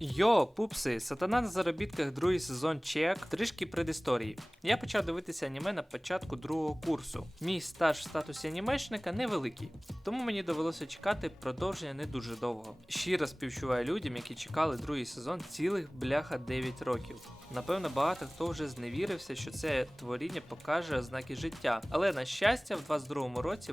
Йо, пупси, сатана на заробітках другий сезон чек, трішки предісторії. Я почав дивитися аніме на початку другого курсу. Мій стаж в статусі анімешника невеликий, тому мені довелося чекати продовження не дуже довго. Щиро співчуваю людям, які чекали другий сезон цілих бляха 9 років. Напевно, багато хто вже зневірився, що це творіння покаже ознаки життя. Але на щастя, в 22-му році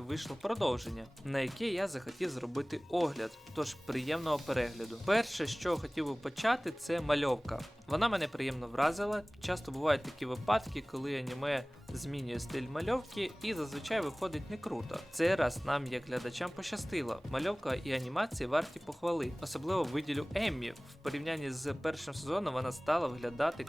вийшло продовження, на яке я захотів зробити огляд. Тож приємного перегляду. Перше, що хотів би почати, це мальовка. Вона мене приємно вразила. Часто бувають такі випадки, коли аніме змінює стиль мальовки і зазвичай виходить не круто. Цей раз нам, як глядачам, пощастило. Мальовка і анімації варті похвали. Особливо виділю Еммі. В порівнянні з першим сезоном вона стала виглядати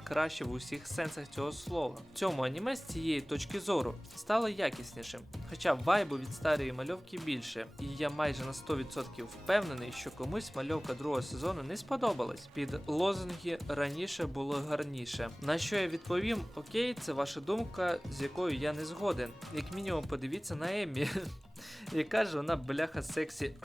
краще в усіх сенсах цього слова. В цьому аніме з цієї точки зору стало якіснішим. Хоча вайбу від старої мальовки більше, і я майже на 100% впевнений, що комусь мальовка другого сезону не сподобалась. Під лозунги раніше було гарніше. На що я відповім: Окей, це ваша думка, з якою я не згоден. Як мінімум, подивіться на Еммі. Яка ж вона бляха сексі.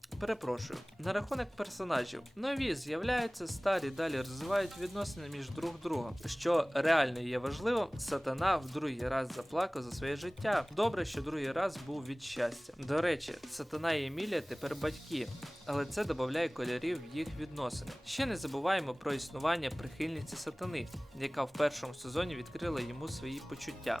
Перепрошую. На рахунок персонажів. Нові з'являються, старі далі розвивають відносини між друг другом. Що реально є важливим, сатана в другий раз заплакав за своє життя. Добре, що другий раз був від щастя. До речі, сатана і Емілія тепер батьки, але це додає кольорів в їх відносини. Ще не забуваємо про існування прихильниці сатани, яка в першому сезоні відкрила йому свої почуття.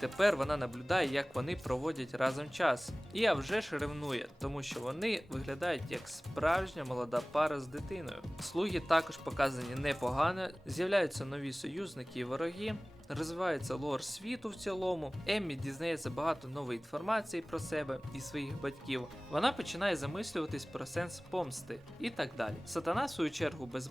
Тепер вона наблюдає, як вони проводять разом час. І а вже ж ревнує, тому що вони виглядають як справжня молода пара з дитиною. Слуги також показані непогано, з'являються нові союзники і вороги. Розвивається лор світу в цілому. Еммі дізнається багато нової інформації про себе і своїх батьків. Вона починає замислюватись про сенс помсти і так далі. Сатана, в свою чергу, без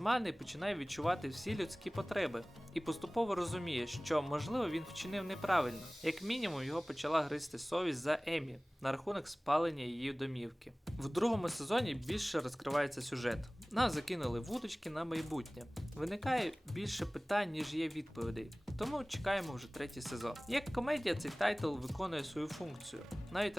мани починає відчувати всі людські потреби і поступово розуміє, що можливо він вчинив неправильно. Як мінімум, його почала гризти совість за Еммі на рахунок спалення її домівки. В другому сезоні більше розкривається сюжет. Нас закинули вудочки на майбутнє. Виникає більше питань, ніж є відповідей. Тому чекаємо вже третій сезон. Як комедія, цей тайтл виконує свою функцію. Навіть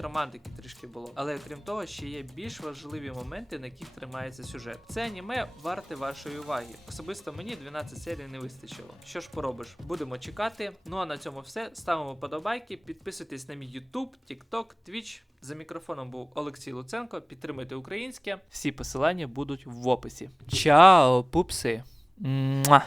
романтики трішки було. Але окрім того, ще є більш важливі моменти, на яких тримається сюжет. Це аніме варте вашої уваги. Особисто мені 12 серій не вистачило. Що ж поробиш? Будемо чекати. Ну а на цьому все. Ставимо подобайки, підписуйтесь на мій YouTube, TikTok, Twitch. За мікрофоном був Олексій Луценко. Підтримуйте українське. Всі посилання будуть в описі. Чао, пупси! 嗯嘛